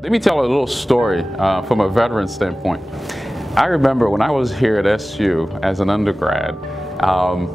Let me tell a little story uh, from a veteran standpoint. I remember when I was here at SU as an undergrad, um,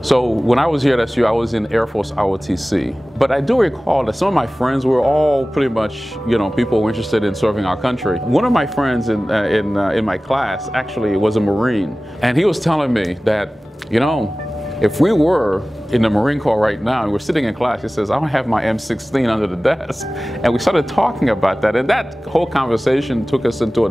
so when I was here at SU, I was in Air Force ROTC. But I do recall that some of my friends were all pretty much, you know, people interested in serving our country. One of my friends in, uh, in, uh, in my class actually was a Marine. And he was telling me that, you know, if we were in the Marine Corps right now and we're sitting in class, he says, I don't have my M16 under the desk. And we started talking about that. And that whole conversation took us into a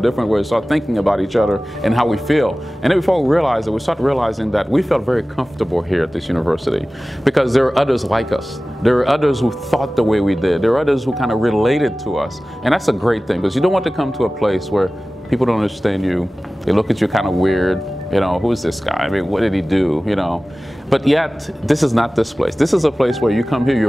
different way. We started thinking about each other and how we feel. And then before we realized it, we started realizing that we felt very comfortable here at this university because there are others like us. There are others who thought the way we did. There are others who kind of related to us. And that's a great thing because you don't want to come to a place where people don't understand you. They look at you kind of weird you know, who's this guy? I mean, what did he do? You know, but yet this is not this place. This is a place where you come here, you're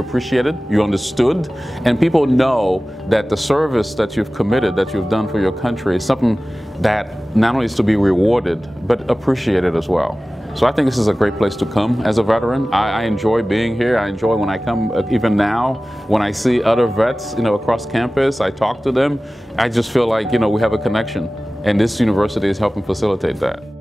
appreciated, you're understood, and people know that the service that you've committed, that you've done for your country, is something that not only is to be rewarded, but appreciated as well. So I think this is a great place to come as a veteran. I, I, enjoy being here. I enjoy when I come, uh, even now, when I see other vets, you know, across campus, I talk to them. I just feel like, you know, we have a connection. And this university is helping facilitate that.